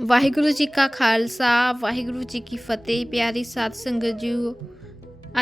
ਵਾਹਿਗੁਰੂ ਜੀ ਕਾ ਖਾਲਸਾ, ਵਾਹਿਗੁਰੂ ਜੀ ਕੀ ਫਤਿਹ, ਪਿਆਰੀ ਸਾਧ ਸੰਗਤ ਜੀਓ।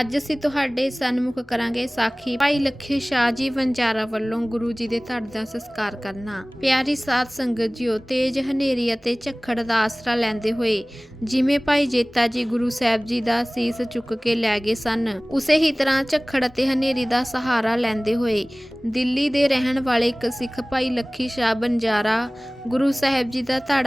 ਅੱਜ ਅਸੀਂ ਤੁਹਾਡੇ ਸਨਮੁਖ ਕਰਾਂਗੇ ਸਾਖੀ ਭਾਈ ਲੱਖੀ ਸ਼ਾਹ ਜੀ ਵੰਜਾਰਾ ਵੱਲੋਂ ਗੁਰੂ ਜੀ ਦੇ ਧੜ ਦਾ ਸੰਸਕਾਰ ਕਰਨਾ। ਪਿਆਰੀ ਸਾਧ ਸੰਗਤ ਜੀਓ, ਤੇਜ ਹਨੇਰੀ ਅਤੇ ਝੱਖੜ ਦਾ ਆਸਰਾ ਲੈਂਦੇ ਹੋਏ ਜਿਵੇਂ ਭਾਈ ਜੇਤਾ ਜੀ ਗੁਰੂ ਸਾਹਿਬ ਜੀ ਦਾ ਸੀਸ ਚੁੱਕ ਕੇ ਲੈ ਗਏ ਸਨ, ਉਸੇ ਹੀ ਤਰ੍ਹਾਂ ਝੱਖੜ ਅਤੇ ਹਨੇਰੀ ਦਾ ਸਹਾਰਾ ਲੈਂਦੇ ਹੋਏ ਦਿੱਲੀ ਦੇ ਰਹਿਣ ਵਾਲੇ ਇੱਕ ਸਿੱਖ ਭਾਈ ਲੱਖੀ ਸ਼ਾਹ ਬੰਜਾਰਾ ਗੁਰੂ ਸਾਹਿਬ ਜੀ ਦਾ ਧੜ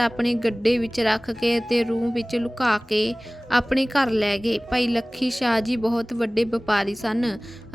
ਆਪਣੇ ਗੱਡੇ ਵਿੱਚ ਰੱਖ ਕੇ ਅਤੇ ਰੂਹ ਵਿੱਚ ਲੁਕਾ ਕੇ ਆਪਣੇ ਘਰ ਲੈ ਗਏ। ਭਾਈ ਲੱਖੀ ਸ਼ਾਹ ਜੀ ਬਹੁਤ ਵੱਡੇ ਵਪਾਰੀ ਸਨ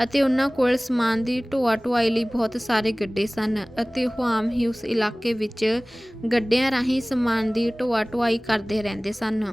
ਅਤੇ ਉਹਨਾਂ ਕੋਲ ਸਮਾਨ ਦੀ ਢੋਆ ਢੁਆਈ ਲਈ ਬਹੁਤ ਸਾਰੇ ਗੱਡੇ ਸਨ ਅਤੇ ਉਹ ਆਮ ਹੀ ਉਸ ਇਲਾਕੇ ਵਿੱਚ ਗੱਡਿਆਂ ਰਾਹੀਂ ਸਮਾਨ ਦੀ ਢੋਆ ਢੁਆਈ ਕਰਦੇ ਰਹਿੰਦੇ ਸਨ।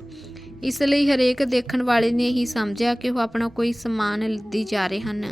ਇਸ ਲਈ ਹਰੇਕ ਦੇਖਣ ਵਾਲੇ ਨੇ ਹੀ ਸਮਝਿਆ ਕਿ ਉਹ ਆਪਣਾ ਕੋਈ ਸਮਾਨ ਲੱਦੀ ਜਾ ਰਹੇ ਹਨ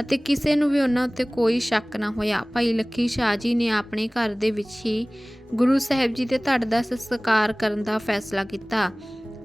ਅਤੇ ਕਿਸੇ ਨੂੰ ਵੀ ਉਹਨਾਂ ਉੱਤੇ ਕੋਈ ਸ਼ੱਕ ਨਾ ਹੋਇਆ। ਭਾਈ ਲੱਖੀ ਸ਼ਾਹ ਜੀ ਨੇ ਆਪਣੇ ਘਰ ਦੇ ਵਿੱਚ ਹੀ ਗੁਰੂ ਸਾਹਿਬ ਜੀ ਦੇ ਧੜ ਦਾ ਸੰਸਕਾਰ ਕਰਨ ਦਾ ਫੈਸਲਾ ਕੀਤਾ।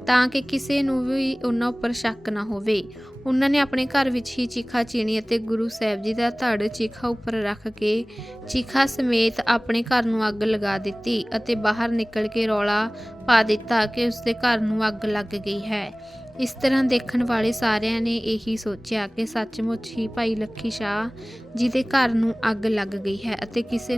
ਤਾਂ ਕਿ ਕਿਸੇ ਨੂੰ ਵੀ ਉਹਨਾਂ ਉੱਪਰ ਸ਼ੱਕ ਨਾ ਹੋਵੇ। ਉਹਨਾਂ ਨੇ ਆਪਣੇ ਘਰ ਵਿੱਚ ਹੀ ਚੀਖਾ ਚੀਣੀ ਅਤੇ ਗੁਰੂ ਸਾਹਿਬ ਜੀ ਦਾ ਧੜ ਚੀਖਾ ਉੱਪਰ ਰੱਖ ਕੇ ਚੀਖਾ ਸਮੇਤ ਆਪਣੇ ਘਰ ਨੂੰ ਅੱਗ ਲਗਾ ਦਿੱਤੀ ਅਤੇ ਬਾਹਰ ਨਿਕਲ ਕੇ ਰੌਲਾ ਪਾ ਦਿੱਤਾ ਕਿ ਉਸਦੇ ਘਰ ਨੂੰ ਅੱਗ ਲੱਗ ਗਈ ਹੈ। ਇਸ ਤਰ੍ਹਾਂ ਦੇਖਣ ਵਾਲੇ ਸਾਰਿਆਂ ਨੇ ਇਹੀ ਸੋਚਿਆ ਕਿ ਸੱਚਮੁੱਚ ਹੀ ਭਾਈ ਲੱਖੀ ਸ਼ਾਹ ਜੀ ਦੇ ਘਰ ਨੂੰ ਅੱਗ ਲੱਗ ਗਈ ਹੈ ਅਤੇ ਕਿਸੇ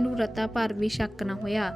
ਨੂੰ ਰਤਾ ਭਰ ਵੀ ਸ਼ੱਕ ਨਾ ਹੋਇਆ।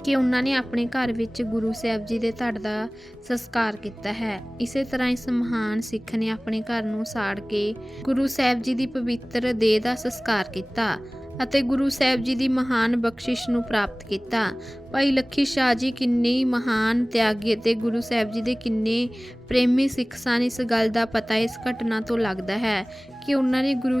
ਕਿ ਉਹਨਾਂ ਨੇ ਆਪਣੇ ਘਰ ਵਿੱਚ ਗੁਰੂ ਸਾਹਿਬ ਜੀ ਦੇ ਧੜ ਦਾ ਸੰਸਕਾਰ ਕੀਤਾ ਹੈ। ਇਸੇ ਤਰ੍ਹਾਂ ਇਸ ਮਹਾਨ ਸਿੱਖ ਨੇ ਆਪਣੇ ਘਰ ਨੂੰ ਸਾੜ ਕੇ ਗੁਰੂ ਸਾਹਿਬ ਜੀ ਦੀ ਪਵਿੱਤਰ ਦੇਹ ਦਾ ਸੰਸਕਾਰ ਕੀਤਾ ਅਤੇ ਗੁਰੂ ਸਾਹਿਬ ਜੀ ਦੀ ਮਹਾਨ ਬਖਸ਼ਿਸ਼ ਨੂੰ ਪ੍ਰਾਪਤ ਕੀਤਾ। ਭਾਈ ਲੱਖੀ ਸ਼ਾਹ ਜੀ ਕਿੰਨੇ ਮਹਾਨ ਤਿਆਗੀ ਅਤੇ ਗੁਰੂ ਸਾਹਿਬ ਜੀ ਦੇ ਕਿੰਨੇ ਪ੍ਰੇਮੀ ਸਿੱਖ ਸਨ, ਇਸ ਗੱਲ ਦਾ ਪਤਾ ਇਸ ਘਟਨਾ ਤੋਂ ਲੱਗਦਾ ਹੈ ਕਿ ਉਹਨਾਂ ਨੇ ਗੁਰੂ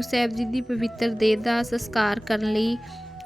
ਸਾਹਿਬ ਜੀ ਦੀ ਪਵਿੱਤਰ ਦੇਹ ਦਾ ਸੰਸਕਾਰ ਕਰਨ ਲਈ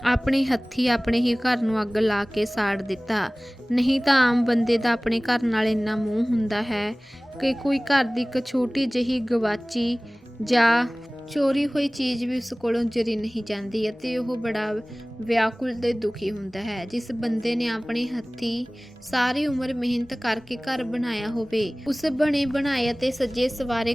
ਆਪਣੇ ਹੱਥੀ ਆਪਣੇ ਹੀ ਘਰ ਨੂੰ ਅੱਗ ਲਾ ਕੇ ਸਾੜ ਦਿੱਤਾ। ਨਹੀਂ ਤਾਂ ਆਮ ਬੰਦੇ ਦਾ ਆਪਣੇ ਘਰ ਨਾਲ ਇੰਨਾ ਮੂੰਹ ਹੁੰਦਾ ਹੈ ਕਿ ਕੋਈ ਘਰ ਦੀ ਇੱਕ ਛੋਟੀ ਜਿਹੀ ਗਵਾਚੀ ਜਾਂ ਚੋਰੀ ਹੋਈ ਚੀਜ਼ ਵੀ ਉਸ ਕੋਲੋਂ ਜਰੀ ਨਹੀਂ ਜਾਂਦੀ ਅਤੇ ਉਹ ਬੜਾ ਵਿਆਕੁਲ ਤੇ ਦੁਖੀ ਹੁੰਦਾ ਹੈ। ਜਿਸ ਬੰਦੇ ਨੇ ਆਪਣੇ ਹੱਥੀ ਸਾਰੀ ਉਮਰ ਮਿਹਨਤ ਕਰਕੇ ਘਰ ਬਣਾਇਆ ਹੋਵੇ, ਉਸ ਬਣੇ ਬਣਾਏ ਅਤੇ ਸੱਜੇ ਸਵਾਰੇ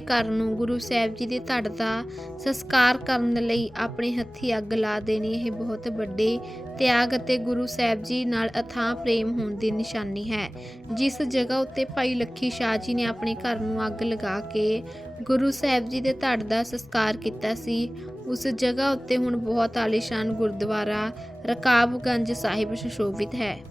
ਘਰ ਨੂੰ ਗੁਰੂ ਸਾਹਿਬ ਜੀ ਦੇ ਧੜ ਦਾ ਸੰਸਕਾਰ ਕਰਨ ਲਈ ਆਪਣੇ ਹੱਥੀ ਅੱਗ ਲਾ ਦੇਣੀ, ਇਹ ਬਹੁਤ ਵੱਡੇ ਤਿਆਗ ਅਤੇ ਗੁਰੂ ਸਾਹਿਬ ਜੀ ਨਾਲ ਅਥਾਹ ਪ੍ਰੇਮ ਹੋਣ ਦੀ ਨਿਸ਼ਾਨੀ ਹੈ। ਜਿਸ ਜਗ੍ਹਾ ਉੱਤੇ ਭਾਈ ਲੱਖੀ ਸ਼ਾਹ ਜੀ ਨੇ ਆਪਣੇ ਘਰ ਨੂੰ ਅੱਗ ਲਗਾ ਕੇ ਗੁਰੂ ਸਾਹਿਬ ਜੀ ਦੇ ਧੜ ਦਾ ਸੰਸਕਾਰ ਕੀਤਾ ਸੀ। ਉਸ ਜਗ੍ਹਾ ਉੱਤੇ ਹੁਣ ਬਹੁਤ ਆਲੀਸ਼ਾਨ ਗੁਰਦੁਆਰਾ ਰਕਾਬਗੰਜ ਸਾਹਿਬ ਸੁਸ਼ੋਭਿਤ ਹੈ।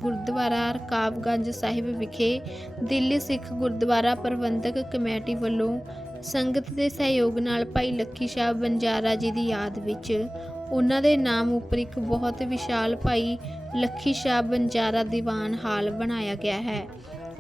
ਗੁਰਦੁਆਰਾ ਰਕਾਬਗੰਜ ਸਾਹਿਬ ਵਿਖੇ ਦਿੱਲੀ ਸਿੱਖ ਗੁਰਦੁਆਰਾ ਪ੍ਰਬੰਧਕ ਕਮੇਟੀ ਵੱਲੋਂ ਸੰਗਤ ਦੇ ਸਹਿਯੋਗ ਨਾਲ ਭਾਈ ਲੱਖੀ ਸ਼ਾਹ ਬੰਜਾਰਾ ਜੀ ਦੀ ਯਾਦ ਵਿੱਚ ਉਹਨਾਂ ਦੇ ਨਾਮ ਉੱਪਰ ਇੱਕ ਬਹੁਤ ਵਿਸ਼ਾਲ ਭਾਈ ਲੱਖੀ ਸ਼ਾਹ ਬੰਜਾਰਾ ਦੀਵਾਨ ਹਾਲ ਬਣਾਇਆ ਗਿਆ ਹੈ।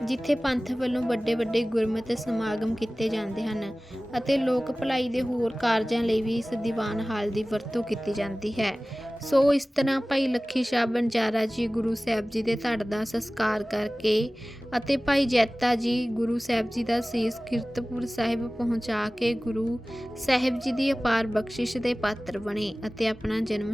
ਜਿੱਥੇ ਪੰਥ ਵੱਲੋਂ ਵੱਡੇ ਵੱਡੇ ਗੁਰਮਤਿ ਸਮਾਗਮ ਕੀਤੇ ਜਾਂਦੇ ਹਨ ਅਤੇ ਲੋਕ ਭਲਾਈ ਦੇ ਹੋਰ ਕਾਰਜਾਂ ਲਈ ਵੀ ਇਸ ਦੀਵਾਨ ਹਾਲ ਦੀ ਵਰਤੋਂ ਕੀਤੀ ਜਾਂਦੀ ਹੈ। ਸੋ ਇਸ ਤਰ੍ਹਾਂ ਭਾਈ ਲੱਖੀ ਸ਼ਾਹ ਬੰਜਾਰਾ ਜੀ ਗੁਰੂ ਸਾਹਿਬ ਜੀ ਦੇ ਧੜ ਦਾ ਸੰਸਕਾਰ ਕਰਕੇ ਅਤੇ ਭਾਈ ਜੈਤਾ ਜੀ ਗੁਰੂ ਸਾਹਿਬ ਜੀ ਦਾ ਸੀਸ ਕੀਰਤਪੁਰ ਸਾਹਿਬ ਪਹੁੰਚਾ ਕੇ ਗੁਰੂ ਸਾਹਿਬ ਜੀ ਦੀ ਅਪਾਰ ਬਖਸ਼ਿਸ਼ ਦੇ ਪਾਤਰ ਬਣੇ ਅਤੇ ਆਪਣਾ ਜਨਮ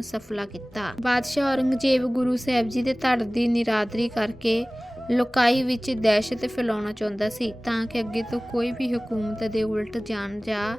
ਸਫਲਾ ਕੀਤਾ। ਬਾਦਸ਼ਾਹ ਔਰੰਗਜ਼ੇਬ ਗੁਰੂ ਸਾਹਿਬ ਜੀ ਦੇ ਧੜ ਦੀ ਨਿਰਾਦਰੀ ਕਰਕੇ ਲੋਕਾਈ ਵਿੱਚ ਦਹਿਸ਼ਤ ਫੈਲਾਉਣਾ ਚਾਹੁੰਦਾ ਸੀ ਤਾਂ ਕਿ ਅੱਗੇ ਤੋਂ ਕੋਈ ਵੀ ਹਕੂਮਤ ਦੇ ਉਲਟ ਜਾਣ ਜਾਂ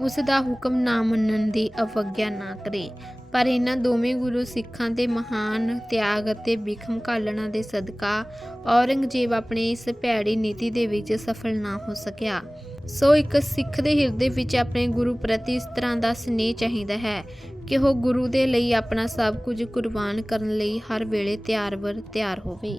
ਉਸ ਦਾ ਹੁਕਮ ਨਾ ਮੰਨਣ ਦੀ ਅਵਗਿਆ ਨਾ ਕਰੇ। ਪਰ ਇਹਨਾਂ ਦੋਵੇਂ ਗੁਰੂ ਸਿੱਖਾਂ ਦੇ ਮਹਾਨ ਤਿਆਗ ਅਤੇ ਬਿਖਮ ਘਾਲਣਾ ਦੇ ਸਦਕਾ ਔਰੰਗਜ਼ੇਬ ਆਪਣੇ ਇਸ ਭੈੜੀ ਨੀਤੀ ਦੇ ਵਿੱਚ ਸਫਲ ਨਾ ਹੋ ਸਕਿਆ। ਸੋ ਇੱਕ ਸਿੱਖ ਦੇ ਹਿਰਦੇ ਵਿੱਚ ਆਪਣੇ ਗੁਰੂ ਪ੍ਰਤੀ ਇਸ ਤਰ੍ਹਾਂ ਦਾ ਸਨੇਹ ਚਾਹੀਦਾ ਹੈ ਕਿ ਉਹ ਗੁਰੂ ਦੇ ਲਈ ਆਪਣਾ ਸਭ ਕੁਝ ਕੁਰਬਾਨ ਕਰਨ ਲਈ ਹਰ ਵੇਲੇ ਤਿਆਰ ਵਰ ਤਿਆਰ ਹੋਵੇ।